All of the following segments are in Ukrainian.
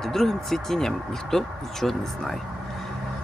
бути другим цвітінням, ніхто нічого не знає.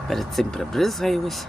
Перед цим прибризгаю ось.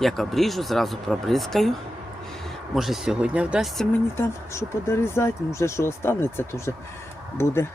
Як обріжу, зразу пробризкаю. Може, сьогодні вдасться мені там що подорізати, може, що останеться, то вже буде.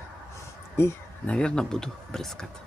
І, мабуть, буду бризкати.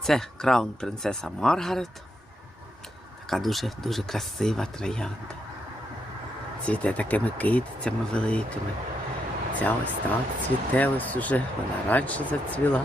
Це краун принцеса Маргарет. Така дуже дуже красива троянда. Цвіте такими китицями великими. Ось так цвіте, ось уже. Вона раніше зацвіла.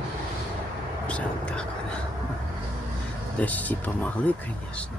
Вже отак вона. Дощі помогли, звісно.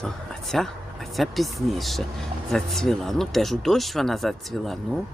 То, а ця, а ця пізніше зацвіла. Ну, теж у дощ вона зацвіла, ну,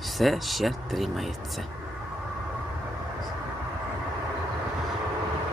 все ще тримається.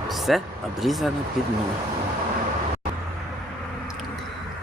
Все обрізано під ноги.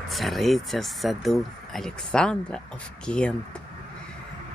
Цариця в саду Олександра Овкент.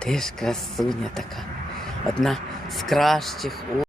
Теж красуня така. Одна з кращих